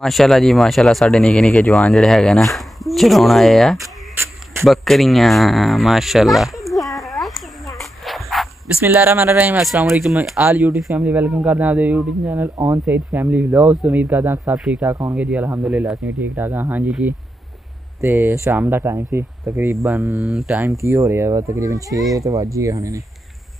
ਮਾਸ਼ਾਅੱਲਾ ਜੀ ਮਾਸ਼ਾਅੱਲਾ ਸਾਡੇ ਨਿੱਕੇ ਨਿੱਕੇ ਜਵਾਨ ਜਿਹੜੇ ਹੈਗੇ ਨਾ ਚਰਾਉਣ ਆਏ ਆ ਬੱਕਰੀਆਂ ਮਾਸ਼ਾਅੱਲਾ ਬਿਸਮਿਲ੍ਲਾਹਿਰਰਹਿਮਾਨਿਰਰਹੀਮ ਅਸਲਾਮ ਵਾਲੇਕੁਮ ਆਲ YouTube ਫੈਮਿਲੀ ਵੈਲਕਮ ਕਰਦੇ ਹਾਂ ਆਪਦੇ YouTube channel on Syed family vlogs ਉਮੀਦ ਕਰਦਾ ਹਾਂ ਕਿ ਸਭ ਠੀਕ ਠਾਕ ਹੋਣਗੇ ਜੀ ਅਲਹਮਦੁਲਿਲਾ ਅਸੀਂ ਵੀ ਠੀਕ ਠਾਕ ਹਾਂ ਹਾਂਜੀ ਜੀ ਤੇ ਸ਼ਾਮ ਦਾ ਟਾਈਮ ਸੀ ਤਕਰੀਬਨ ਟਾਈਮ ਕੀ ਹੋ ਰਿਹਾ ਵਾ ਤਕਰੀਬਨ 6 ਤੇ ਵੱਜ ਹੀ ਗਏ ਹੋਣੇ ਨੇ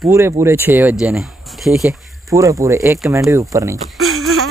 ਪੂਰੇ ਪੂਰੇ 6 ਵਜੇ ਨੇ ਠੀਕ ਹੈ ਪੂਰੇ ਪੂਰੇ 1 ਮਿੰਟ ਵੀ ਉੱਪਰ ਨਹੀਂ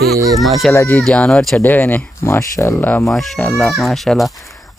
ਤੇ ਮਾਸ਼ਾਅੱਲਾ ਜੀ ਜਾਨਵਰ ਛੱਡੇ ਹੋਏ ਨੇ ਮਾਸ਼ਾਅੱਲਾ ਮਾਸ਼ਾਅੱਲਾ ਮਾਸ਼ਾਅੱਲਾ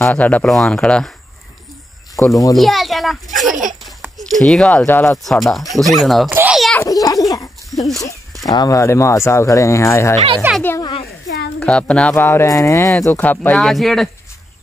ਆ ਸਾਡਾ ਪਹਿਲਵਾਨ ਖੜਾ ਕੋਲੂ ਮੋਲੂ ਚੱਲ ਚਲਾ ਠੀਕ ਹਾਲ ਚਾਲ ਆ ਸਾਡਾ ਤੁਸੀਂ ਸੁਣਾਓ ਯਾਰ ਯਾਰ ਆ ਸਾਡੇ ਮਾਂ ਸਾਹਿਬ ਖੜੇ ਨੇ ਹਾਏ ਹਾਏ ਹਾਏ ਸਾਡੇ ਮਾਰ ਸਾਹਿਬ ਖੱਪ ਨਾ ਪਾ ਰਹੇ ਨੇ ਤੂੰ ਖੱਪ ਪਾਈ ਨਾ ਜਾਂਦੀ। ਛੇੜ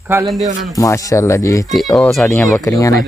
ਖਾ ਲੈਂਦੇ ਉਹਨਾਂ ਨੂੰ। ਮਾਸ਼ਾਅੱਲਾ ਜੀ ਤੇ ਉਹ ਸਾਡੀਆਂ ਬੱਕਰੀਆਂ ਨੇ।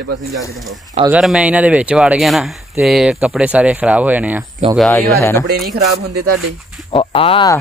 ਅਗਰ ਮੈਂ ਇਹਨਾਂ ਦੇ ਵਿੱਚ ਵੜ ਗਿਆ ਨਾ ਤੇ ਕੱਪੜੇ ਸਾਰੇ ਖਰਾਬ ਹੋ ਜਾਣੇ ਆ ਕਿਉਂਕਿ ਆ ਜਿਹੜਾ ਹੈ ਨਾ। ਕੱਪੜੇ ਨਹੀਂ ਖਰਾਬ ਹੁੰਦੇ ਤੁਹਾਡੇ। ਉਹ ਆ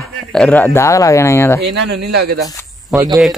ਦਾਗ ਲੱਗ ਜਾਣਾ ਇਹਨਾਂ ਦਾ। ਇਹਨਾਂ ਨੂੰ ਨਹੀਂ ਲੱਗਦਾ। ਅੱਗੇ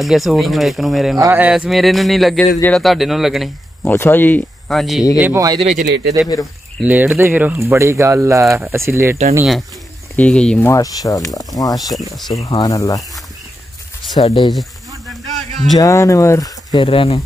ਅੱਗੇ ਸੂਟ ਨੂੰ ਇੱਕ ਨੂੰ ਮੇਰੇ ਨੂੰ ਆ ਐਸ ਮੇਰੇ ਨੂੰ ਨਹੀਂ ਲੱਗੇ ਜਿਹੜਾ ਤੁਹਾਡੇ ਨੂੰ ਲੱਗਣੇ। ਅੱਛਾ ਜੀ। ਹਾਂਜੀ ਇਹ। ਪਵਾਈ ਦੇ ਵਿੱਚ ਲੇਟੇ ਦੇ ਫਿਰ। ਲੇਟਦੇ ਫਿਰ ਬੜੀ ਗੱਲ ਆ ਅਸੀਂ ਲੇਟਣ ਨਹੀਂ ਆ ਠੀਕ ਹੈ ਜੀ ਮਾਸ਼ਾਅੱਲਾ ਮਾਸ਼ਾਅੱਲਾ ਸੁਭਾਨ ਅੱਲਾ ਸਾਡੇ ਜ- ਜਾਨਵਰ ਫਿਰ ਰਹੇ ਨੇ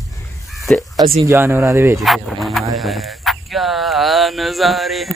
ਤੇ ਅਸੀਂ ਜਾਨਵਰਾਂ ਦੇ ਵਿੱਚ ਫਿਰ ਰਹੇ ਹਾਂ ਹਾਏ ਹਾਏ ਕਿਆ ਨਜ਼ਾਰੇ ਹੈ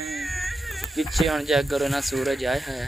ਪਿੱਛੇ ਹੁਣ ਚੈੱਕ ਕਰੋ ਨਾ ਸੂਰਜ ਆਏ ਹਾਏ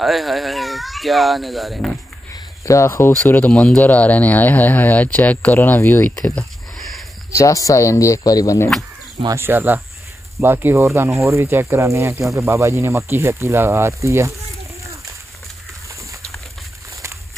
ਹਾਏ ਹਾਏ ਹਾਏ ਹਾਏ ਕਿਆ ਨਜ਼ਾਰੇ ਨੇ ਕਿਆ ਖੂਬਸੂਰਤ ਮੰਜ਼ਰ ਆ ਰਹੇ ਨੇ ਆਏ ਹਾਏ ਹਾਏ ਚੈੱਕ ਕਰੋ ਨਾ ਵਿਊ ਇੱਥੇ ਦਾ ਚੱਸ ਆ ਜਾਂਦੀ ਹੈ ਇੱਕ ਵਾਰੀ ਬੰਦੇ ਨੂੰ ਮਾਸ਼ਾਅੱਲਾ ਬਾਕੀ ਹੋਰ ਤੁਹਾਨੂੰ ਹੋਰ ਵੀ ਚੈੱਕ ਕਰਾਣੇ ਆ ਕਿਉਂਕਿ ਬਾਬਾ ਜੀ ਨੇ ਮੱਕੀ ਸ਼ੱਕੀ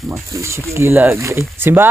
मछली शकी लग गई सिम्बा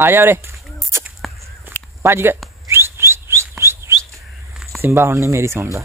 आ जाओ रे भज गए सिम्बा हूँ नहीं मेरी सुनता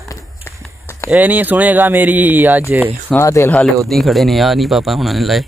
ए नहीं सुनेगा मेरी अज हाँ तेल हाले उद ही खड़े ने आ नहीं पापा हूँ नहीं लाए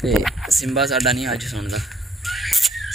ते सिम्बा साडा नहीं अज सुनता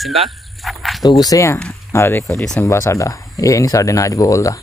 सिम्बा तू गुस्से हैं आ देखो जी सिम्बा साडा ये नहीं साढ़े ने अज बोलता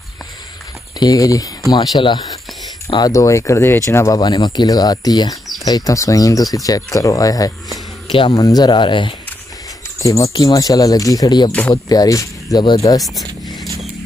ठीक है जी माशाल्लाह आ दो एकड़ के ना बाबा ने मक्की लगाती है तो सही तो उसे चेक करो आया है क्या मंज़र आ रहा है? तो मक्की माशाल्लाह लगी खड़ी है बहुत प्यारी ज़बरदस्त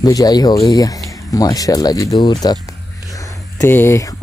बिजाई हो गई है माशाल्लाह जी दूर तक। तो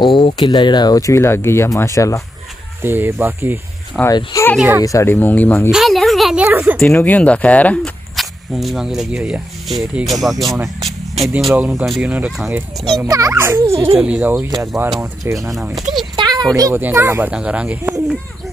ओह् किला जरा ओह् च लग गई है माशाला ते बाकी आज जेह्ड़ी आई साढ़ी मूँगी मांगी। तेनों की होंगे खैर? मूँगी मांगी लगी हुई है। तो ठीक है बाकी हूँ इदी ब्लॉग में कंटिन्यू रखा क्योंकि मम्मा सिस्टर लीजा ओह् बी शायद बाहर आन फिर उन्हें नमें। ਸ਼ਾਇਦ ਬਾਹਰ ਆਉਣ ਤੇ ਫਿਰ ਉਹਨਾਂ ਨਾਲ ਵੀ ਥੋੜੀਆਂ ਬਹੁਤੀਆਂ ਗੱਲਾਂ ਬਾਤਾਂ ਕਰਾਂਗੇ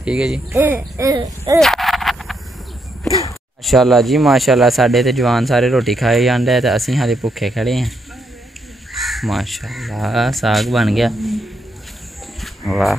ਠੀਕ ਹੈ ਜੀ ਮਾਸ਼ਾਅੱਲਾ ਜੀ ਮਾਸ਼ਾਅੱਲਾ ਸਾਡੇ ਤੇ ਜਵਾਨ ਸਾਰੇ ਰੋਟੀ ਖਾਏ ਜਾਂਦੇ ਆ ਤੇ ਅਸੀਂ ਹਾਲੇ ਭੁੱਖੇ ਖੜੇ ਆ ਮਾਸ਼ਾਅੱਲਾ ਸਾਗ ਬਣ ਗਿਆ ਵਾਹ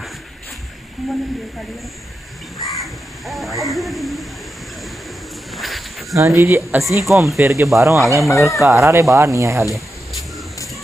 ਹਾਂਜੀ ਜੀ ਅਸੀਂ ਘੁੰਮ ਫਿਰ ਕੇ ਬਾਹਰੋਂ ਆ ਗਏ ਮਗਰ ਘਰ ਵਾਲੇ ਬਾਹਰ ਨਹੀਂ ਆਏ ਹਾਲੇ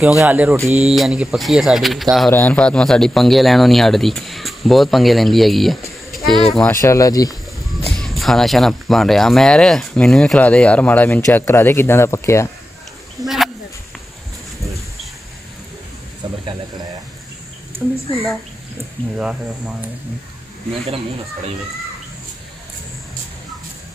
ਕਿਉਂਕਿ ਹਾਲੇ ਰੋਟੀ ਯਾਨੀ ਕਿ ਪੱਕੀ ਹੈ ਸਾਡੀ ਤਾਂ ਹੁਰੈਨ ਫਾਤਮਾ ਸਾਡੀ ਪੰਗੇ ਲੈਣੋਂ ਨਹੀਂ ਹਟਦੀ ਬਹੁਤ ਪੰਗੇ ਲੈਂਦੀ ਹੈਗੀ ਹੈ ਤੇ ਮਾਸ਼ਾਅੱਲਾ ਜੀ ਖਾਣਾ ਸ਼ਾਨਾ ਬਣ ਰਿਹਾ ਮੈਰ ਮੈਨੂੰ ਵੀ ਖਿਲਾ ਦੇ ਯਾਰ ਮਾੜਾ ਮੈਨੂੰ ਚੈੱਕ ਕਰਾ ਦੇ ਕਿਦਾਂ ਦਾ ਪੱਕਿਆ ਸਬਰ ਕਰ ਲੈ ਕੜਾਇਆ ਬਿਸਮਿਲ੍ਲਾਹਿਰਰਹਿਮਾਨਿਰਰਹੀਮ ਮੈਂ ਤੇਰਾ ਮੂੰਹ ਨਾ ਸੜੇ ਵੇ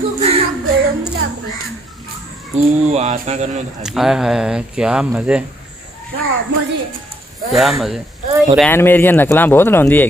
ਤੂੰ ਆਤਾਂ ਕਰਨ ਨੂੰ ਦਿਖਾ ਹਾਏ ਹਾਏ ਕੀ ਮਜ਼ੇ तू आता हाय हाय क्या हाँ, मज़े? क्या मज़े? और एन मेरी नकल बहुत लादी है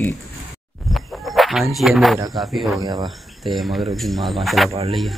हाँ जी अंधेरा काफ़ी हो गया वा। तो मगर माल माशाला पड़ ली है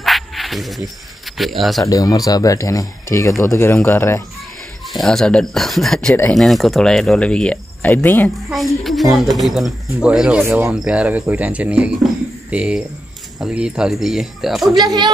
ठीक है जी। तो आ उमर साहब बैठे ने। ठीक है दुध गर्म कर रहा है। आ इन्होंने को थोड़ा जहा डोल भी गया। इदा ही है? हाँ तकरीबन बॉयल हो गया वो हम प्यार है कोई टेंशन नहीं तो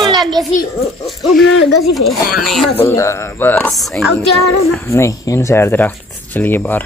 ਲੱਗ ਗਿਆ ਸੀ ਉ- ਉਬਲਣ ਲੱਗਾ ਸੀ ਫੇਰ ਨਹੀਂ ਬੋਲਦਾ ਬਸ ਇੰਨੀ ਆਓ ਤਿਆਰ ਹੋ ਨਾ। ਨਹੀਂ ਇਹਨੂੰ ਸਾਈਡ ਤੇ ਰੱਖ ਚਲੀਏ ਬਾਹਰ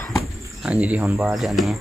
ਹਾਂਜੀ ਜੀ ਹੁਣ ਬਾਹਰ ਜਾਂਦੇ ਆ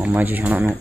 ਮੰਮਾ ਜੀ ਹੁਣਾਂ ਨੂੰ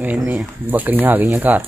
ਵੇਨੇ ਬੱਕਰੀਆਂ ਆ ਗਈਆਂ ਘਰ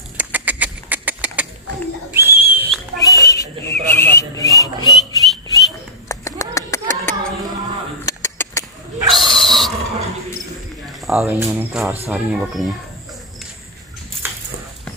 ਆ ਗਈਆਂ ਨੇ ਘਰ ਸਾਰੀਆਂ ਬੱਕਰੀਆਂ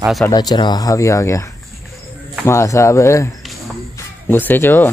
ਆ ਸਾਡਾ ਚਰਾਹਾ ਵੀ ਆ ਗਿਆ ਮਾ ਸਾਹਿਬ ਗੁੱਸੇ ਚ ਹੋ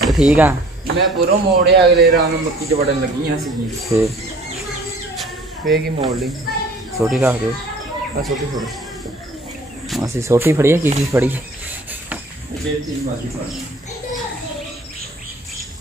ਤੇ ਠੀਕ ਆ ਮੈਂ ਪੂਰਾ ਮੋੜਿਆ ਅਗਲੇ ਰਾਤ ਨੂੰ ਮੱਕੀ ਚ ਵੜਨ ਲੱਗੀਆਂ ਸੀ ਫੇਰ ਫੇਰ ਕੀ ਮੋੜ ਲਈ ਛੋਟੀ ਰੱਖ ਦਿਓ ਬਸ ਛੋਟੀ ਛੋਟੀ ਅਸੀਂ ਛੋਟੀ ਫੜੀ ਹੈ ਕੀ ਕੀ ਫੜੀ ਹੈ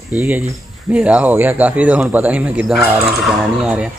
ਠੀਕ ਹੈ ਜੀ ਮੇਰਾ ਹੋ ਗਿਆ ਕਾਫੀ ਤੇ ਹੁਣ ਪਤਾ ਨਹੀਂ ਮੈਂ ਕਿੱਦਾਂ ਦਾ ਆ ਰਿਹਾ ਕਿੱਦਾਂ ਦਾ ਨਹੀਂ ਆ ਰਿਹਾ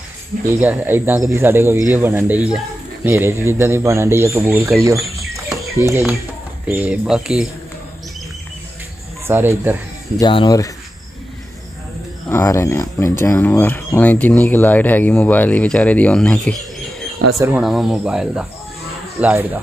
ਠੀਕ ਹੈ ਇਦਾਂ ਕਦੀ ਸਾਡੇ ਕੋਲ ਵੀਡੀਓ ਬਣਨ ਡਈ ਹੈ ਮੇਰੇ ਚ ਜਿੱਦਾਂ ਦੀ ਬਣਨ ਡਈ ਹੈ ਕਬੂਲ ਕਰਿਓ ਠੀਕ ਹੈ ਜੀ ਤੇ ਬਾਕੀ ਸਾਰੇ ਇੱਧਰ ਜਾਨਵਰ ਆ ਰਹੇ ਨੇ ਆਪਣੇ ਜਾਨਵਰ ਹੁਣ ਜਿੰਨੀ ਕੁ ਲਾਈਟ ਹੈਗੀ ਮੋਬਾਈਲ ਦੀ ਵਿਚਾਰੇ ਦੀ ਉਹਨੇ ਕਿ ਅਸਰ ਹੋਣਾ ਵਾ ਮੋਬਾਈਲ ਦਾ ਲਾਈਟ ਦਾ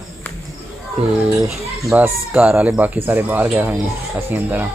ਤੇ ਬਸ ਘਰ ਵਾਲੇ ਬਾਕੀ ਸਾਰੇ ਬਾਹਰ ਗਏ ਹੋਏ ਨੇ ਅਸੀਂ ਅੰਦਰ ਆ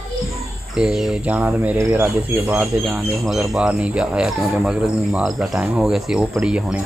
ਤੇ ਜਾਣਾ ਤਾਂ ਮੇਰੇ ਵੀ ਇਰਾਦੇ ਸੀਗੇ ਬਾਹਰ ਦੇ ਜਾਣ ਦੇ ਮਗਰ ਬਾਹਰ ਨਹੀਂ ਗਿਆ ਹੋਇਆ ਕਿਉਂਕਿ ਮਗਰ ਦੀ ਨਮਾਜ਼ ਦਾ ਟਾਈਮ ਹੋ ਗਿਆ ਸੀ ਉਹ ਪੜੀ ਆ ਹੁਣੇ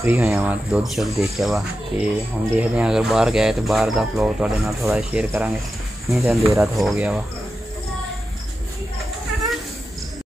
फ्री हो दुध शुद्ध देखे वा तो हम देखते हैं अगर बहर गए तो बहर का फ्लॉग थोड़े ना थोड़ा शेयर करा नहीं तो अंधेरा तो हो गया वा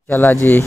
चल जी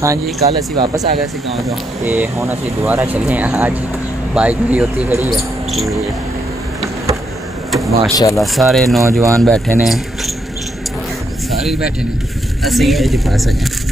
हाँ जी कल असं वापस आ गए से गाँव चो तो हूँ अभी दोबारा चले हाँ अज बाइक भी उत खड़ी है माशाला सारे नौजवान बैठे ने सारे बैठे ने असं अच्छे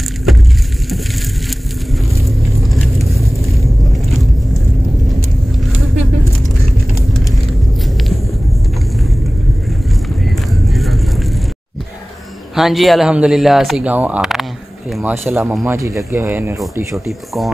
हाँ जी अलहमदिल्ला असी गाँव आ गए हैं। फिर मम्मा जी लगे हुए ने रोटी शोटी पका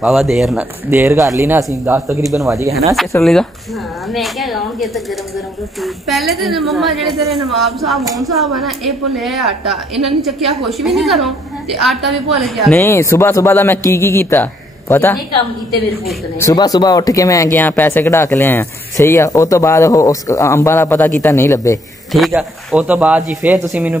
बाबा देर ना देर कर ली ना असी दस तकरीबन बज गए है ना सिस्टर लीदा हाँ मैं क्या तो गरम गरम रोटी। पहले तो मम्मा जेड़े तेरे नवाब साहब मोहन साहब है ना ए आटा। ने भी नहीं करो? ते आटा भी गया। नहीं सुबह सुबह दा मैं की की कीता? पता? काम कीते मेरे ने। सुबह सुबह उठ के मैं गया पैसे कढ़ा के ले आया। ਸਹੀ ਆ ਉਹ ਤੋਂ ਬਾਅਦ ਉਹ ਉਸ ਅੰਬਾਂ ਦਾ ਪਤਾ ਕੀਤਾ ਨਹੀਂ ਲੱਭੇ। ਠੀਕ ਆ ਉਹ ਤੋਂ ਬਾਅਦ ਜੀ ਫੇਰ ਤੁਸੀਂ ਮੈਨੂੰ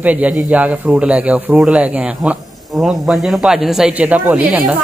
ਭੇਜਿਆ ਜੀ ਜਾ ਕੇ ਫਰੂਟ ਲੈ ਕੇ ਆਓ ਫਰੂਟ ਲੈ ਕੇ ਆਇਆ। ਹੁਣ ਹੁਣ ਬੰਦੇ ਨੂੰ ਭੱਜਣ ਸਹੀ ਚੇਤਾ ਭੁੱਲ ਹੀ ਜਾਂਦਾ।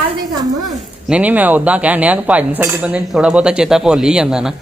ਨਹੀਂ ਨਹੀਂ ਮੈਂ ਉਦਾਂ ਕਹਿਣ ਡਿਆ ਕਿ ਭੱਜਣ ਸਹੀ ਬੰਦੇ ਨੂੰ ਥੋੜਾ ਬਹੁਤਾ ਚੇਤਾ ਭੁੱਲ ਹੀ ਜਾਂਦਾ ਨਾ।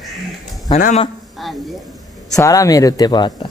ਹਨਾ ਮਾਂ? ਹਾਂਜੀ। ਸਾਰਾ ਮੇਰੇ ਉੱਤੇ ਪਾਤਾ।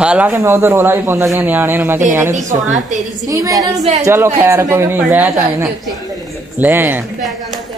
ਹਾਲਾਂਕਿ ਮੈਂ ਉਧਰ ਰੋਲਾ ਵੀ ਪਾਉਂਦਾ ਗਿਆ ਨਿਆਣੇ ਨੂੰ ਮੈਂ ਕਿ ਨਿਆਣੇ ਤੁਸੀਂ ਕੋਣਾ ਤੇਰੀ ਨਹੀਂ ਮੈਂ ਇਹਨਾਂ ਨੂੰ ਬੈਗ ਚਲੋ ਖੈਰ ਕੋਈ ਨਹੀਂ ਲੈ ਤਾਂ ਆਏ ਨਾ ਲੈ।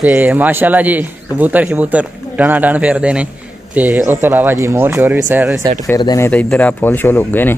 ਤੇ ਮਾਸ਼ਾਅੱਲਾ ਜੀ ਕਬੂਤਰ ਕਬੂਤਰ ਟਣਾ ਟਣ ਫਿਰਦੇ ਨੇ। ਤੇ ਉਸ ਤੋਂ ਇਲਾਵਾ ਜੀ ਮੋਰ ਸ਼ੋਰ ਵੀ ਸਾਰੇ ਸੈੱਟ ਫਿਰਦੇ ਨੇ ਤੇ ਇੱਧਰ ਆ ਫੁੱਲ ਸ਼ੋਲ ਉੱਗੇ ਨੇ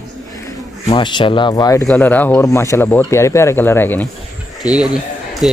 ਮਾਸ਼ਾਅੱਲਾ ਵਾਈਟ ਕਲਰ ਆ ਹੋਰ ਮਾਸ਼ਾਅੱਲਾ ਬਹੁਤ ਪਿਆਰੇ ਪਿਆਰੇ ਕਲਰ ਹੈਗੇ ਨੇ ਠੀਕ ਹੈ ਜੀ ਤੇ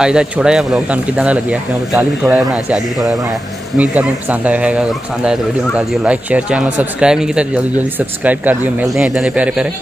ਅੱਜ ਦਾ ਛੋਟਾ ਜਿਹਾ ਵਲੌਗ ਤੁਹਾਨੂੰ ਕਿਦਾਂ ਦਾ ਲੱਗਿਆ ਕਿਉਂਕਿ ਕੱਲ ਵੀ ਥੋੜਾ ਜਿਹਾ ਬਣਾਇਆ ਸੀ ਅੱਜ ਵੀ ਥੋੜਾ ਜਿਹਾ ਬਣਾਇਆ ਉਮੀਦ ਕਰਦੇ ਹਾਂ ਪਸੰਦ ਆਇਆ ਹੋਵੇਗਾ ਅਗਰ ਪਸੰਦ ਆਇਆ ਤਾਂ ਵੀਡੀਓ ਨੂੰ ਕਰ ਦਿਓ ਲਾਈਕ ਸ਼ੇਅਰ ਚੈਨਲ ਸਬਸਕ੍ਰਾਈਬ ਨਹੀਂ ਕੀਤਾ ਤਾਂ ਜਲਦੀ ਜਲਦੀ ਸਬਸਕ੍ਰਾਈਬ ਕਰ ਦਿਓ ਮਿਲਦੇ ਹਾਂ ਇਦਾਂ ਦੇ ਪਿਆਰੇ ਪਿਆਰੇ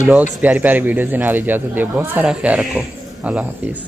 ਵਲੌਗਸ ਪਿਆਰੀ ਪਿਆਰੀ ਵੀਡੀਓਜ਼ ਦੇ ਨਾਲ ਇਜਾਜ਼ਤ ਦਿਓ ਬਹੁਤ ਸਾਰਾ ਖਿਆਲ ਰੱਖੋ ਅੱਲਾ ਹਾਫਿਜ਼